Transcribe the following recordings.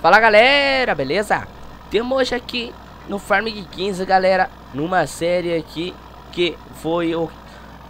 Fala galera, beleza? Temos hoje aqui no Farming 15, galera, numa série aqui que foi o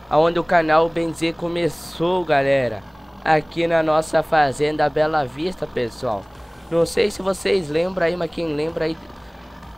aonde o canal Benzer começou, galera. Aqui na nossa fazenda Bela Vista, pessoal. Não sei se vocês lembram aí, mas quem lembra aí,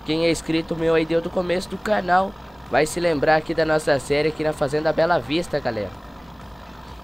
quem é inscrito meu aí deu do começo do canal, vai se lembrar aqui da nossa série aqui na fazenda Bela Vista, galera.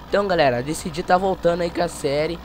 Então, galera, decidi tá voltando aí com a série.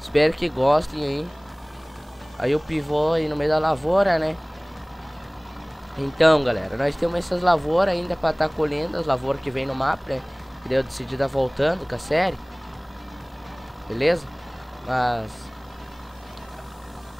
Espero que gostem aí. Aí o pivô aí no meio da lavoura, né? Então, galera, nós temos essas lavouras ainda para estar tá colhendo, as lavouras que vem no mapa, né? Que daí eu decidi tá voltando com a série. Beleza? Mas...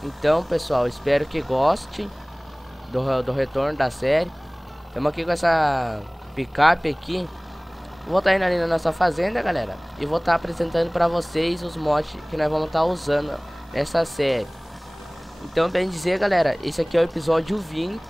Então, pessoal, espero que gostem do, do retorno da série. Estamos aqui com essa picape aqui. Vou estar tá indo ali na nossa fazenda, galera. E vou estar tá apresentando para vocês os mods que nós vamos estar tá usando nessa série. Então, bem dizer, galera, esse aqui é o episódio 20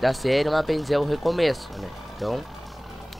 da série, mas bem dizer, é o recomeço, né? Então,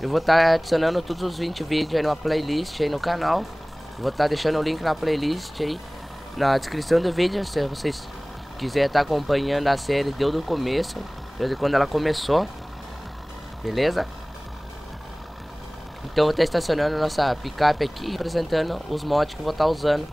eu vou estar tá adicionando todos os 20 vídeos aí numa playlist aí no canal. Vou estar tá deixando o link na playlist aí na descrição do vídeo, se vocês quiserem estar tá acompanhando a série desde o começo, desde quando ela começou. Beleza? Então vou estar estacionando nossa picape aqui, apresentando os mods que eu vou estar usando,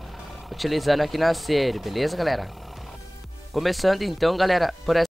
utilizando aqui na série, beleza, galera? Começando então, galera, por essa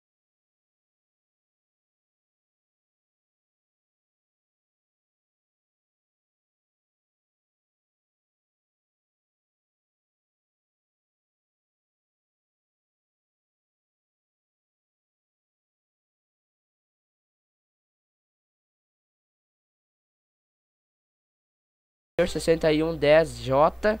6110J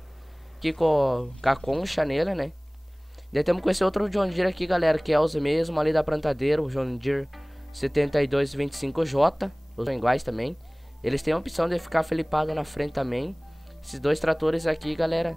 aqui com, a concha nele, né? Daí temos com esse outro John Deere aqui, galera, que é os mesmos ali da plantadeira, o John Deere 7225J, os iguais também. Eles têm a opção de ficar felipado na frente também. Esses dois tratores aqui, galera,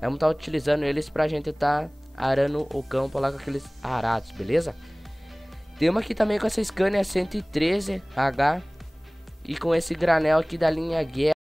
vamos estar tá utilizando eles pra gente estar tá arando o campo lá com aqueles arados, beleza? Temos aqui também com essa Scania 113H e com esse granel aqui da linha Guerra.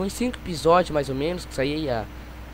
Daqui uns 5 episódios mais ou menos, que sair a,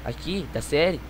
aqui da série,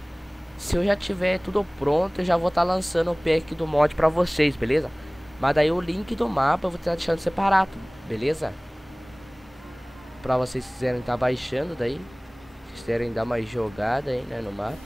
se eu já tiver tudo pronto, eu já vou estar tá lançando o pack do mod pra vocês, beleza? Mas daí o link do mapa eu vou estar tá deixando separado, beleza? Pra vocês quiserem estar tá baixando daí, se quiserem dar uma jogada aí, né, no mapa.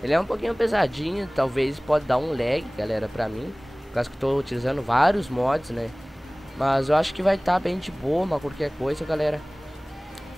Ele é um pouquinho pesadinho, talvez pode dar um lag, galera, pra mim. Por causa que eu tô utilizando vários mods, né? Mas eu acho que vai estar tá bem de boa, mas qualquer coisa, galera.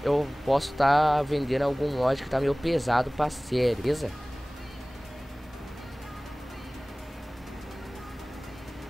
Eu posso estar tá vendendo algum mod que tá meio pesado pra série, beleza?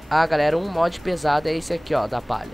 Ah, galera, um mod pesado é esse aqui, ó, da palha.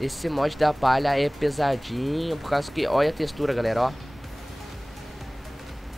Esse mod da palha é pesadinho, por causa que... Olha a textura, galera, ó.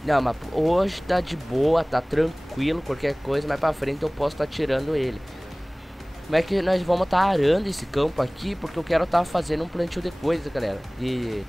Não, mas hoje tá de boa, tá tranquilo, qualquer coisa, mais pra frente eu posso estar tá tirando ele. Como é que nós vamos estar tá arando esse campo aqui, porque eu quero estar tá fazendo um plantio depois, galera, de,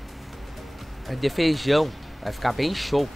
de feijão, vai ficar bem show.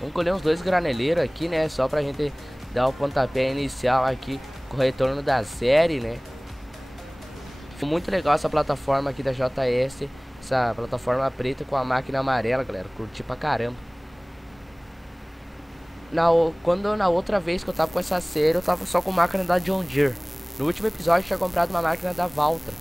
Vamos colher uns dois graneleiros aqui, né, só pra gente dar o pontapé inicial aqui com o retorno da série, né. Muito legal essa plataforma aqui da JS. Essa plataforma preta com a máquina amarela, galera. Curti pra caramba. Na, quando na outra vez que eu tava com essa série, eu tava só com máquina da John Deere. No último episódio eu tinha comprado uma máquina da Valtra.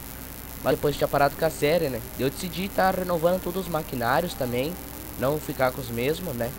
Mas depois tinha parado com a série, né? Eu decidi estar tá renovando todos os maquinários também. Não ficar com os mesmos, né?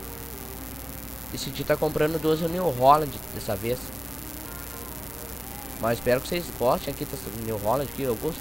Decidi estar tá comprando duas New Holland dessa vez. Mas espero que vocês gostem aqui dessa New Holland que eu gosto.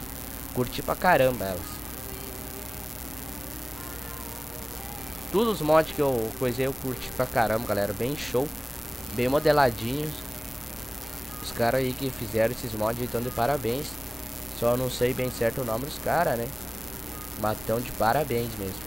Curti pra caramba elas. Todos os mods que eu coisei eu curti pra caramba, galera. Bem show. Bem modeladinhos. Os caras aí que fizeram esses mods estão de parabéns. Só não sei bem certo o nome dos caras, né? Mas tão de parabéns mesmo.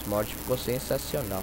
Os mods ficou sensacional.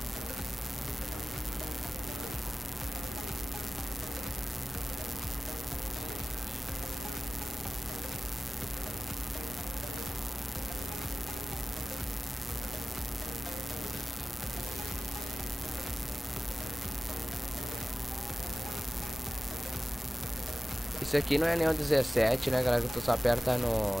Esse aqui não é nem o 17, né, galera? Tu só aperta no...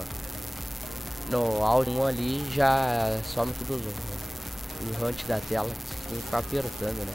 No áudio ali já some tudo o hunt da tela. Tem que ficar apertando, né?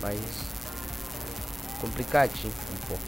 Mas... Complicadinho um pouco.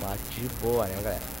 Bate de boa, né, galera?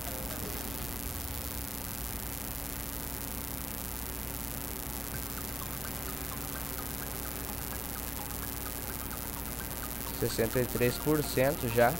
63% já.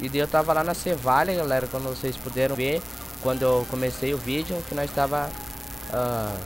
E daí eu tava lá na Cevalha, galera, quando vocês puderam ver, quando eu comecei o vídeo, que nós tava uh,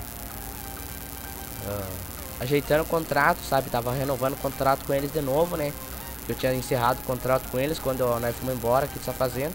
uh, ajeitando o contrato, sabe? Tava renovando o contrato com eles de novo, né? Eu tinha encerrado o contrato com eles quando nós fomos embora aqui dessa fazenda.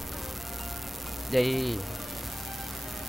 E aí,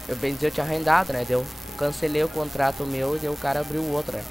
eu bem dizer, eu tinha arrendado, né? Deu cancelei o contrato meu e o cara abriu outro, né?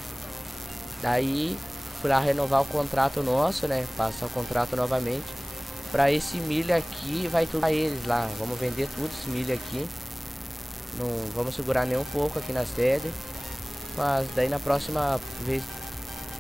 Daí fui lá renovar o contrato nosso, né? Passar o contrato novamente. Pra esse milho aqui vai tudo pra eles lá. Vamos vender tudo esse milho aqui. Não vamos segurar nem um pouco aqui na sede. Mas daí na próxima vez,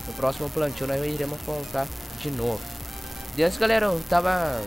no próximo plantio nós iremos comprar de novo. Antes galera, eu tava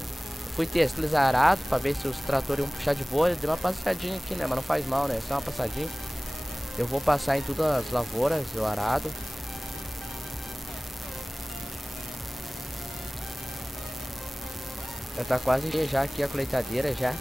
Fui testar eles arados pra ver se os tratores iam puxar de boa. Deu uma passadinha aqui, né? Mas não faz mal, né? Só uma passadinha. Eu vou passar em todas as lavouras do arado. Já tá quase já aqui a colheitadeira já.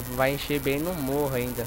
Vai, encher bem no morro ainda.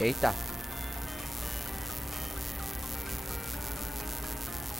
Eita.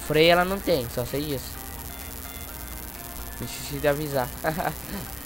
Freio ela não tem, só sei isso. Me esqueci de avisar.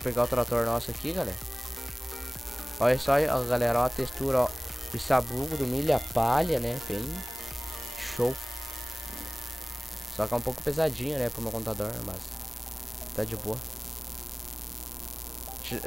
Vamos pegar o trator nosso aqui, galera. Olha só, ó, galera, ó, a textura, ó, do sabugo, do milho, a palha, né? Bem show. Só que é um pouco pesadinho, né, pro meu contador, mas tá de boa.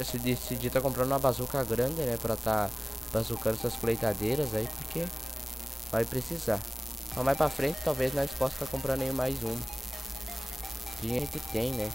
Se decidir tá comprando uma bazuca grande, né, pra tá bazucando essas colheitadeiras aí, porque vai precisar. Mas mais pra frente, talvez nós possa estar tá comprando aí mais um. Dinheiro que tem, né.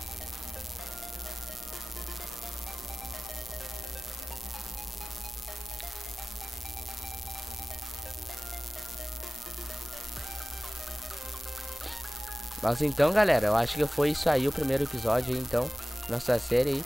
Mas então, galera, eu acho que foi isso aí o primeiro episódio então, nossa série aí.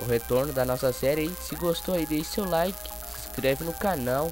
O retorno da nossa série aí. Se gostou aí, deixe seu like, se inscreve no canal.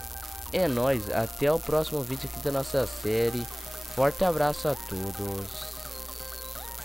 É nóis, até o próximo vídeo aqui da nossa série. Forte abraço a todos.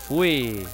Fui!